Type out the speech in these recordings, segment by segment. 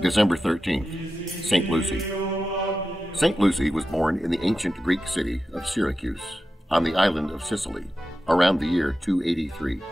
December 13th, St. Lucy. St. Lucy was born in the ancient Greek city of Syracuse, on the island of Sicily, around the year 283.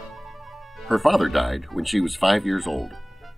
Her father died when she was five years old,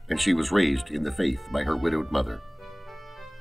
and she was raised in the faith by her widowed mother.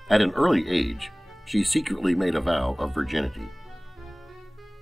At an early age, she secretly made a vow of virginity.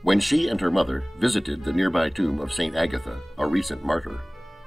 When she and her mother visited the nearby tomb of St. Agatha, a recent martyr,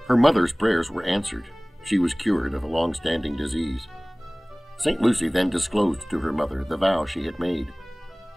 her mother's prayers were answered. She was cured of a long standing disease. St. Lucy then disclosed to her mother the vow she had made,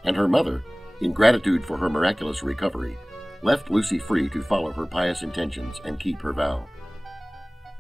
and her mother, in gratitude for her miraculous recovery, left Lucy free to follow her pious intentions and keep her vow.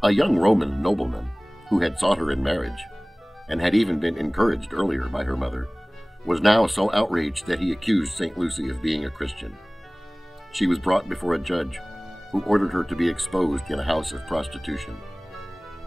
A young Roman nobleman, who had sought her in marriage, and had even been encouraged earlier by her mother, was now so outraged that he accused St. Lucy of being a Christian. She was brought before a judge, who ordered her to be exposed in a house of prostitution.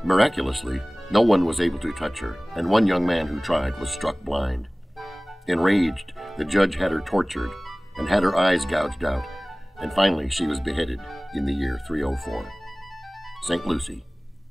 Miraculously, no one was able to touch her, and one young man who tried was struck blind. Enraged, the judge had her tortured and had her eyes gouged out, and finally she was beheaded in the year 304. St. Lucy,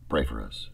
pray for us.